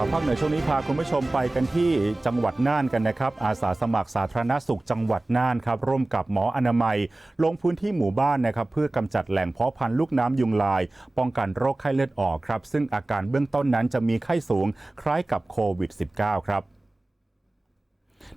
ข่าวภาคเหนือช่วงนี้พาคุณผู้ชมไปกันที่จังหวัดน่านกันนะครับ อาสาสมัครสาธารณสุขจังหวัดน่านครับร่วมกับหมออนามัย ลงพื้นที่หมู่บ้านนะครับเพื่อกำจัดแหล่งเพาะพันธุ์ลูกน้ำยุงลาย ป้องกันโรคไข้เลือดออกครับ ซึ่งอาการเบื้องต้นนั้นจะมีไข้สูงคล้ายกับโควิด -19 ครับ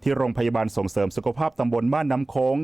ที่โรงพยาบาลส่งเสริมสุขภาพตำบลบ้านน้ำโค้ง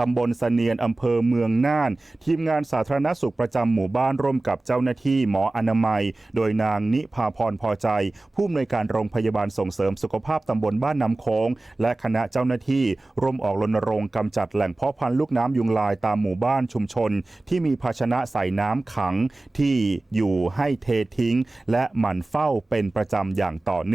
ตำบลเสนียนอำเภอเมืองน่าน ทีมงานสาธารณสุขประจำหมู่บ้านร่วมกับเจ้าหน้าที่หมออนามัย โดยนางนิพาพรพอใจ ผู้อำนวยการโรงพยาบาลส่งเสริมสุขภาพตำบลบ้านน้ำโค้ง และคณะเจ้าหน้าที่ร่วมออกรณรงค์กำจัดแหล่งเพาะพันธุ์ลูกน้ำยุงลายตามหมู่บ้านชุมชน ที่มีภาชนะใส่น้ำขังที่อยู่ให้เททิ้ง และหมั่นเฝ้าเป็นประจำอย่างต่อเ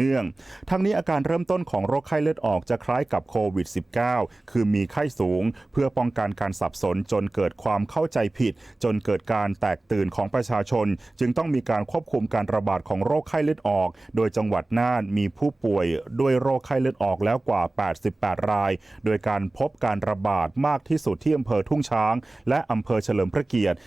นื่อง ทั้งนี้อาการเริ่มต้นของโรคไข้เลือดออกจะคล้ายกับโควิด -19 คือมีไข้สูงเพื่ออป้องกันการสับสนจนเกิดความเข้าใจผิด จนเกิดการแตกตื่นของประชาชน จึงต้องมีการควบคุมการระบาดของโรคไข้เลือดออก โดยจังหวัดน่านมีผู้ป่วยด้วยโรคไข้เลือดออกแล้วกว่า 88 ราย โดยการพบการระบาดมากที่สุดที่อำเภอทุ่งช้าง และอำเภอเฉลิมพระเกียรติ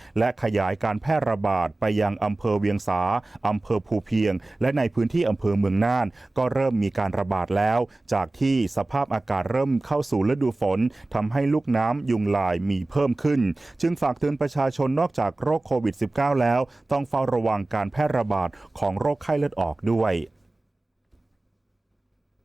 และขยายการแพร่ระบาดไปยังอำเภอเวียงสาอำเภอภูเพียง และในพื้นที่อำเภอเมืองน่าน ก็เริ่มมีการระบาดแล้ว จากที่สภาพอากาศเริ่มเข้าสู่ฤดูฝนทำให้ลูกน้ำยุงลายมีเพิ่มขึ้น จึงฝากเตือนประชาชนนอกจากโรคโควิด -19 แล้ว ต้องเฝ้าระวังการแพร่ระบาดของโรคไข้เลือดออกด้วย